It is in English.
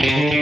Bye.